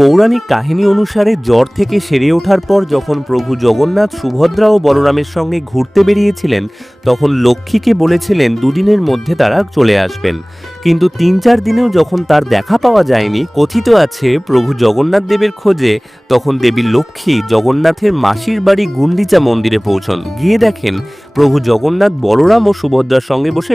পৌরাণিক কাহিনী অনুসারে জ্বর থেকে সেরে ওঠার পর যখন প্রভু জগন্নাথ, সুভদ্রা ও বলরামের সঙ্গে ঘুরতে বেরিয়েছিলেন, তখন লক্ষ্মীকে বলেছিলেন, দুদিনের মধ্যে তারা চলে আসবেন। কিন্তু তিন চার দিনেও যখন তার দেখা পাওয়া যায়নি, কথিত আছে প্রভু জগন্নাথ দেবের খোঁজে তখন দেবী লক্ষ্মী জগন্নাথের মাসির বাড়ি গুন্ডিচা মন্দিরে পৌঁছন। গিয়ে দেখেন প্রভু জগন্নাথ বলরাম ও সুভদ্রার সঙ্গে বসে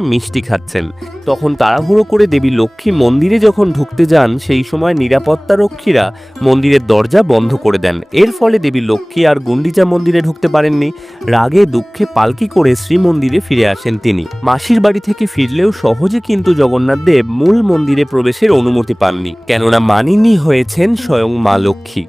মিষ্টি খাচ্ছেন। তখন তাড়াহুড়ো করে দেবী লক্ষ্মী মন্দিরে যখন ঢুকতে যান, সেই সময় নিরাপত্তা রক্ষীরা মন্দিরের দরজা বন্ধ করে দেন। এর ফলে দেবী লক্ষ্মী আর গুন্ডিচা মন্দিরে ঢুকতে পারেননি। রাগে দুঃখে পালকি করে শ্রীমন্দিরে ফিরে আসেন তিনি। মাসির বাড়ি থেকে ফিরলেও সহজে কিন্তু জগন্নাথ দেব মূল মন্দিরে প্রবেশের অনুমতি পাননি, কেননা মানিনি হয়েছেন স্বয়ং মা লক্ষ্মী।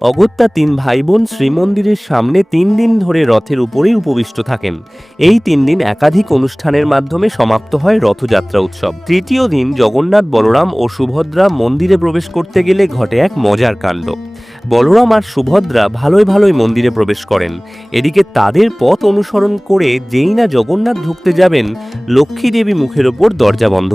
অগত্যা তিন ভাই বোন শ্রীমন্দিরের সামনে তিন দিন ধরে রথের উপরেই উপবিষ্ট থাকেন। এই তিন দিন একাধিক অনুষ্ঠানের মাধ্যমে সমাপ্ত হয় রথযাত্রা উৎসব। তৃতীয় দিন জগন্নাথ, বলরাম ও সুভদ্রা মন্দিরে প্রবেশ করতে গেলে ঘটে এক মজার কাণ্ড। বলরাম আর সুভদ্রা ভালোই ভালোই মন্দিরে প্রবেশ করেন। এদিকে তাদের পথ অনুসরণ করে যেই না জগন্নাথ ঢুকতে যাবেন, লক্ষ্মী দেবী মুখের ওপর দরজা বন্ধ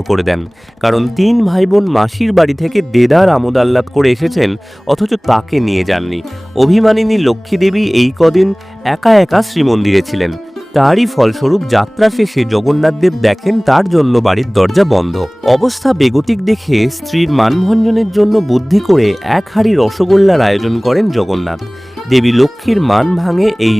করে দেন। কারণ তিন ভাই বোন মাসির বাড়ি থেকে দেদার আমোদ আহ্লাদ করে এসেছেন, অথচ তাকে নিয়ে যাননি। অভিমানিনী লক্ষ্মী দেবী এই কদিন একা একা শ্রীমন্দিরে ছিলেন। তারই ফলস্বরূপ যাত্রা শেষে জগন্নাথদেব দেখেন তার জন্য বাড়ির দরজা বন্ধ। অবস্থা বেগতিক দেখে স্ত্রীর মানভঞ্জনের জন্য বুদ্ধি করে এক হাঁড়ি রসগোল্লার আয়োজন করেন জগন্নাথ। দেবী লক্ষ্মীর মান ভাঙে এই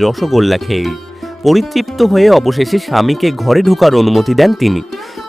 রসগোল্লা খেয়েই। পরিতৃপ্ত হয়ে অবশেষে স্বামীকে ঘরে ঢোকার অনুমতি দেন তিনি।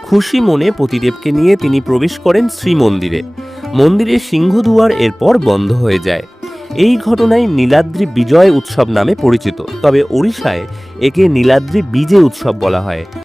খুশি মনে পতিদেবকে নিয়ে তিনি প্রবেশ করেন শ্রীমন্দিরে। মন্দিরের সিংহদুয়ার এরপর বন্ধ হয়ে যায়। এই ঘটনায় নীলাদ্রি বিজয় উৎসব নামে পরিচিত, তবে ওড়িশায় একে নীলাদ্রি বিজে উৎসব বলা হয়।